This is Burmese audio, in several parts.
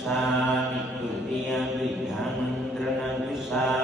Ikuti ikutiya bidhan renang bisa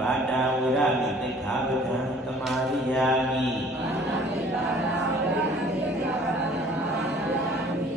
နာတိဘာဒာဝရမိတိခာပဒံသမာရိယာမိ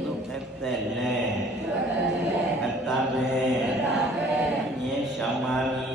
သုတ်သက်လေအတ္တဘေညေရှောင်းမာမိ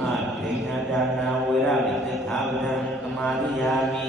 အာဒိဋ္ဌဒါနာဝရမိတိခာပဒံသမာရိယာမိ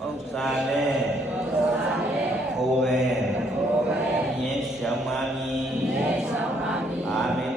ဥစ္စာလေ ရှောင်းမာမိအာမေ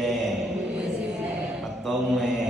လေအသုံးမဲ့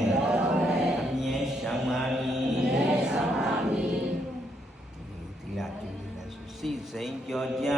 အမြဲရှောင်မာမီဒီလာကြည့်လိုက်ဆိုစိစိန်ကြောကြ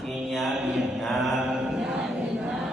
ရှင်ညာမြတ်နာ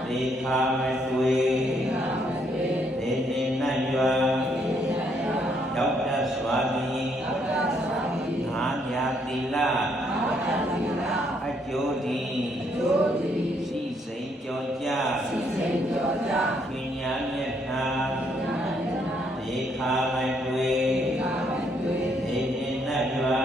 ဒေခာမတွေ့ဒေနေနတ်ရွာဒေါက်တာစွာမီငါညာတိလအကျိုးဒီ ကြောကြစိတ်စိတ်ကြောကြပညာမျက်နှာဒေခာမိုင်တွေဒေနေနတ်ရွာ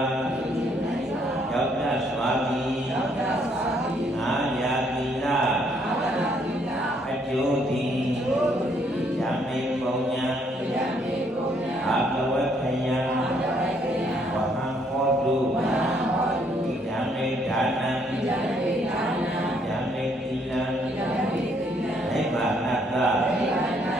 ယောက်ျားစွာမီအာယာတိလအကျိုးတိယမေပုံညာအပဝေခယဝဟံဟောတုဣဒံမေဒါနံ